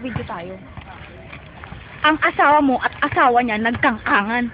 naka-video tayo. Ang asawa mo at asawa niya nagkangkangan.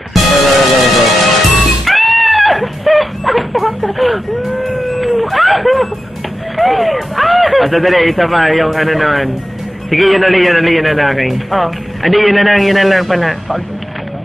Ah, sandali, isa pa, yung ano naman. Sige, yun ulit, yun ulit, yun na lang. Oh. Hindi, yun na lang, yun na lang pala.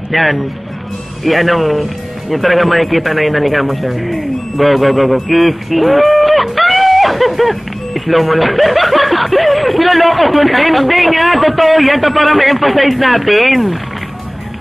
Yan. I-anong, yung talaga makikita na inalikan mo siya. Go, go, go, go. Kiss, kiss. Slow mo lang. Niloloko mo na. Hindi nga, totoo yan. Ito para ma-emphasize natin.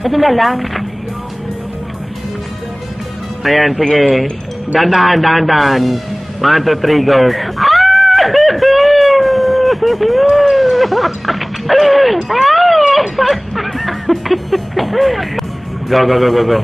Ito na lang. Ayan, sige. Dahan-dahan, dahan-dahan. One, two, three, go. Go, go, go, go, go.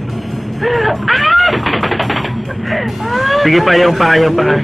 Sige pa, yung pa, yung pa.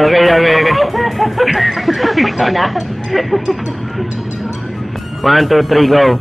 Okay, okay, okay. na? One, two, three, go.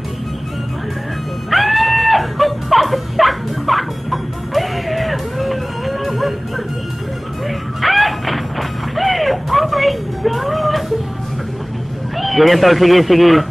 Ganyan tol, sige, sige.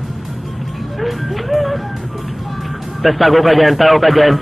Tapos tago ka dyan, tago ka dyan.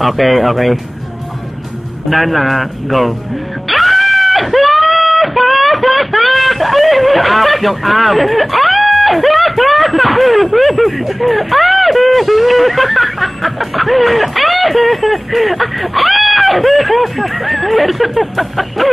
Okay, okay. Lang ha, go. Yung up, yung up.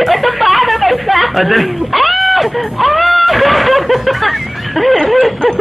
Ito pa, ano ba siya? O, dali.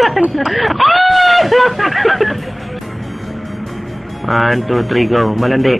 One, two, three, go. Malandi.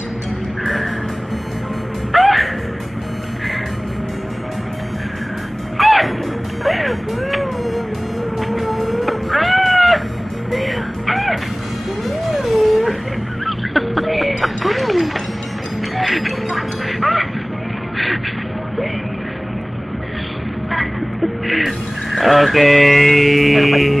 Okay.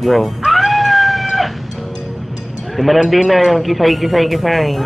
Go. Si Malandi na yung kisay, kisay, kisay.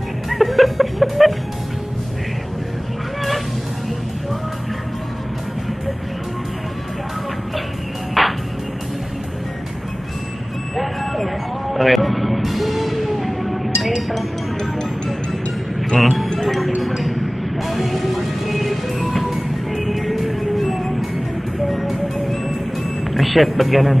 Shit, ba't ganun?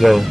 Go.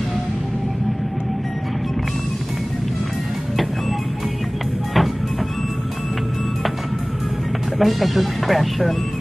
May facial expression.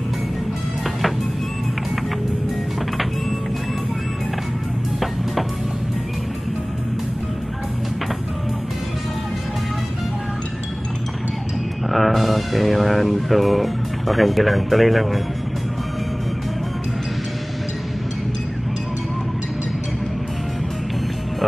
Ah, okay, one, two. Okay, okay lang. Tuloy lang. ah.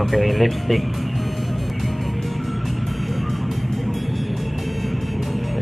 Okay, lipstick.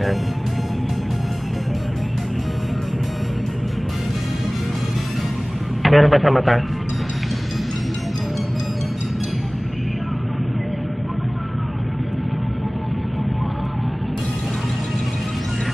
Yan. Meron ba sa mata?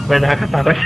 Ba nakakatakot?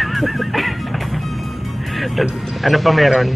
ano pa meron?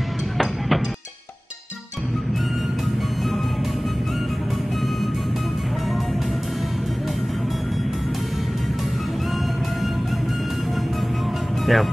Yeah.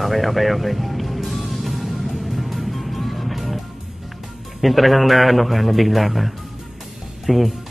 Okay, okay, okay. Yung talagang na ano ka, nabigla ka. Sige.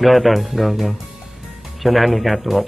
Go, tol. Go, go. Tsunami catwalk.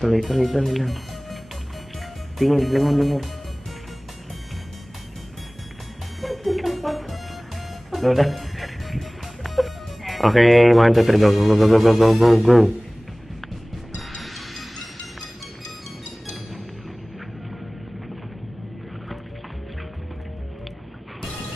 Tuloy, tuloy, tuloy lang. Tingin, langon. Lola. Okay, one, two, three, go, go, go, go, go, go, go, go.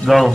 Go.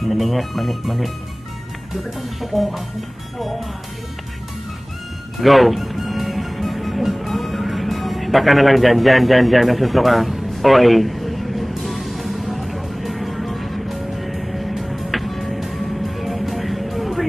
Mali nga, mali, mali. Go. Stuck ka na lang dyan, dyan, dyan, dyan, nasuso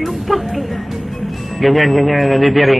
ka. OA. Ganyan, ganyan, nadidiri.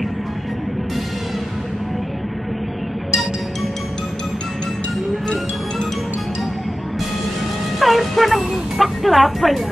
Ay, pa ng bakla pala.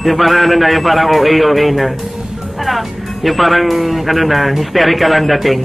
Yung parang ano na, yung parang OA, OA na. Ano? Yung parang, ano na, hysterical ang dating.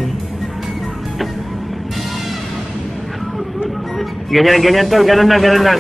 Ganyan, ganyan tol, ganun lang, ganun lang.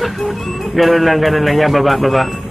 Ganun lang, ganun lang. Yan, baba, baba.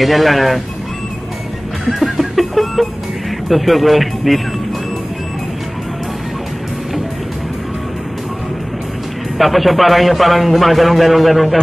Ganyan lang, ha. Tapos ko ko dito. Tapos yung parang, yung parang gumagalong, galong, galong ka.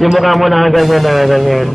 Yung mukha mo na ganyan, na ganyan.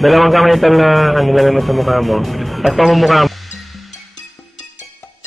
Dalawang kamay tol na ano mo sa mukha mo. At pamumukha mo.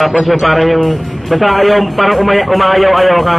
Tapos yung parang yung basta ayaw parang umaya, umayaw-ayaw ka.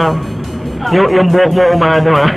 Yung yung buhok mo umano ha.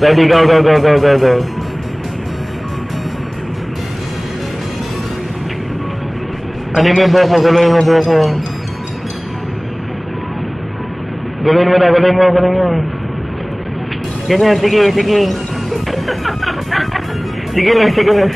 Ready go go go go go go. Ano mo yung buhok mo? Guluhin mo buhok mo. Guluhin mo na, guluhin mo, guluhin mo. Ganyan, sige, sige. Sige lang, sige lang.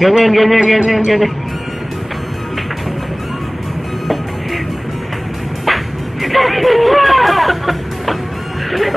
Ganyan, ganyan, ganyan, ganyan.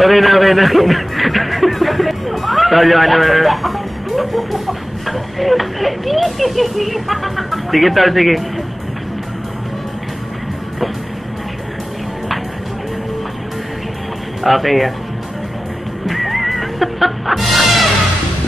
Okay na, okay na, okay na. Sorry, ano na. Sige, tol, sige. Okay, yeah.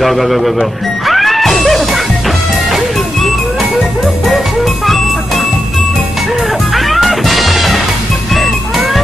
Go, go, go, go, go.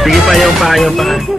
Sige pa, yung pa, yung pa.